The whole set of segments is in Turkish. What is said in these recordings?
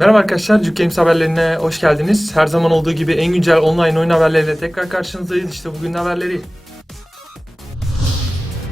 Merhaba arkadaşlar, Cuk Games haberlerine hoş geldiniz. Her zaman olduğu gibi en güncel online oyun haberleriyle tekrar karşınızdayız. İşte bugün haberleri.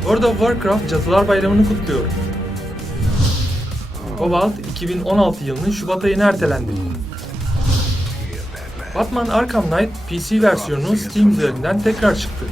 World of Warcraft Cadılar Bayramı'nı kutluyor. Cobalt 2016 yılının Şubat ayına ertelendi. Batman Arkham Knight PC versiyonu Steam üzerinden tekrar çıktı.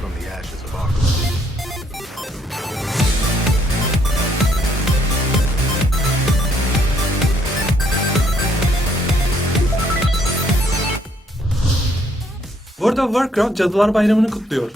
World of Warcraft Cadılar Bayramı'nı kutluyor.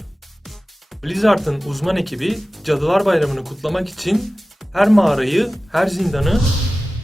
Blizzard'ın uzman ekibi Cadılar Bayramı'nı kutlamak için her mağarayı, her zindanı,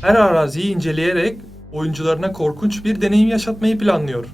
her araziyi inceleyerek oyuncularına korkunç bir deneyim yaşatmayı planlıyor.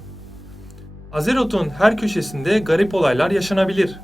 Azeroth'un her köşesinde garip olaylar yaşanabilir.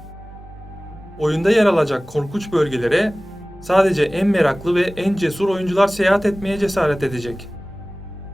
Oyunda yer alacak korkunç bölgelere sadece en meraklı ve en cesur oyuncular seyahat etmeye cesaret edecek.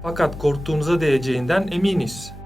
Fakat korktuğunuza değeceğinden eminiz.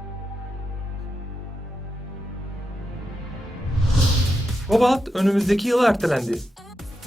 Cobalt önümüzdeki yıl ertelendi.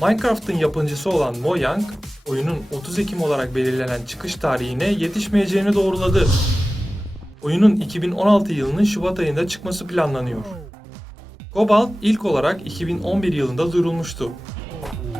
Minecraft'ın yapımcısı olan Mojang, oyunun 30 Ekim olarak belirlenen çıkış tarihine yetişmeyeceğini doğruladı. Oyunun 2016 yılının Şubat ayında çıkması planlanıyor. Cobalt ilk olarak 2011 yılında duyurulmuştu.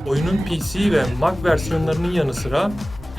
Oyunun PC ve Mac versiyonlarının yanı sıra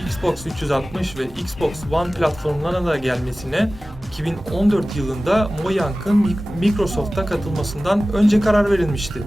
Xbox 360 ve Xbox One platformlarına da gelmesine 2014 yılında Mojang'ın Microsoft'a katılmasından önce karar verilmişti.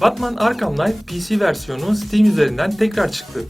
Batman Arkham Knight PC versiyonu Steam üzerinden tekrar çıktı.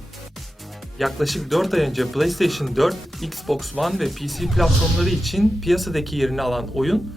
Yaklaşık 4 ay önce PlayStation 4, Xbox One ve PC platformları için piyasadaki yerini alan oyun,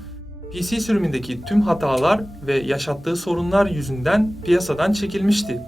PC sürümündeki tüm hatalar ve yaşattığı sorunlar yüzünden piyasadan çekilmişti.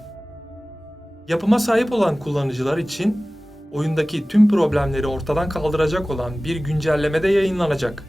Yapıma sahip olan kullanıcılar için oyundaki tüm problemleri ortadan kaldıracak olan bir güncelleme de yayınlanacak.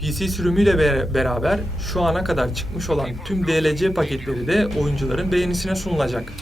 PC sürümüyle be- beraber şu ana kadar çıkmış olan tüm DLC paketleri de oyuncuların beğenisine sunulacak.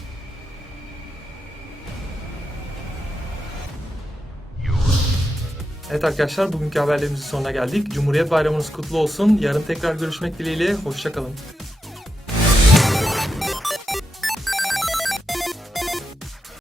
Evet arkadaşlar bugünkü haberlerimizin sonuna geldik. Cumhuriyet Bayramınız kutlu olsun. Yarın tekrar görüşmek dileğiyle. Hoşçakalın.